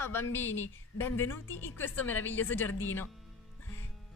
Ciao bambini, benvenuti in questo meraviglioso giardino.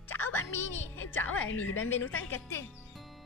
Ciao bambini! E ciao Emily, benvenuta anche a te.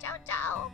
Ciao ciao!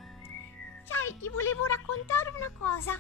Sai, ti volevo raccontare una cosa.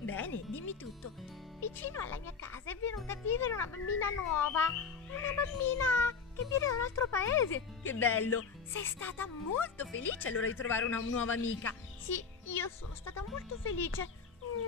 Bene, dimmi tutto. Vicino alla mia casa è venuta a vivere una bambina nuova. Una bambina che viene da un altro paese. Che bello! Sei stata molto felice allora di trovare una nuova amica. Sì, io sono stata molto felice,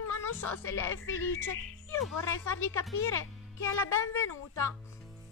ma non so se lei è felice. Io vorrei fargli capire che è la benvenuta.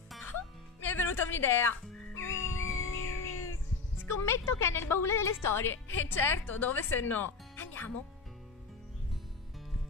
Mi è venuta un'idea. Mm, scommetto che è nel baule delle storie. E certo, dove se no? Andiamo.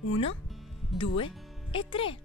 Uno, due e tre.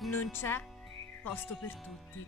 Non c'è posto per tutti.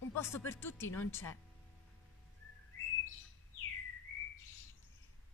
Un posto per tutti non c'è.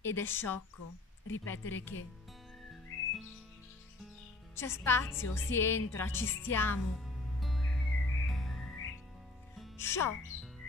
Ed è sciocco ripetere che c'è spazio, si entra, ci stiamo. Sciò,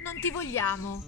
non ti vogliamo.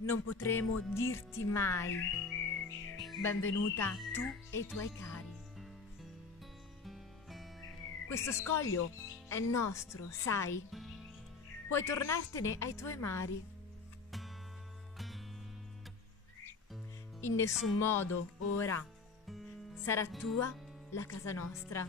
Non potremo dirti mai benvenuta tu e i tuoi cari. Questo scoglio è nostro, sai? Puoi tornartene ai tuoi mari. In nessun modo, ora, sarà tua la casa nostra.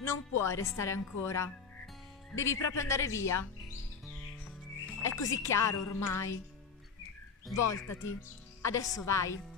Non puoi restare ancora. Devi proprio andare via. È così chiaro ormai. Voltati. Adesso vai.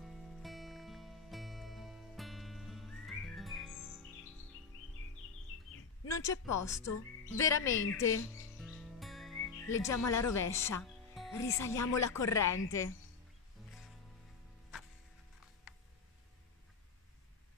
Non c'è posto, veramente. Leggiamo alla rovescia. Risaliamo la corrente.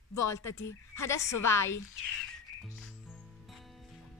Voltati, adesso vai.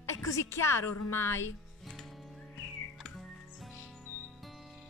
È così chiaro ormai.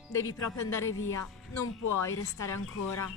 Devi proprio andare via, non puoi restare ancora.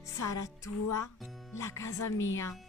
Sarà tua la casa mia.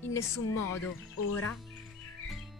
In nessun modo, ora,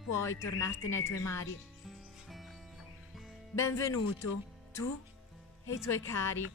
puoi tornartene ai tuoi mari. Benvenuto, tu e i tuoi cari.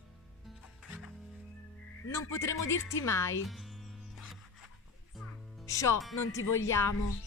Non potremo dirti mai Sciò, non ti vogliamo.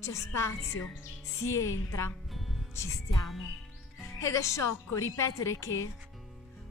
C'è spazio, si entra, ci stiamo. Ed è sciocco ripetere che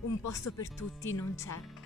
un posto per tutti non c'è.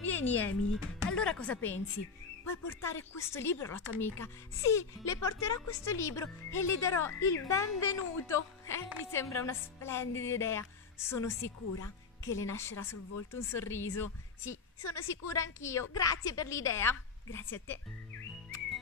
Vieni Emily, allora cosa pensi? Puoi portare questo libro alla tua amica? Sì, le porterò questo libro e le darò il benvenuto. Eh, mi sembra una splendida idea. Sono sicura che le nascerà sul volto un sorriso. Sì, sono sicura anch'io. Grazie per l'idea. Grazie a te.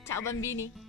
Ciao bambini.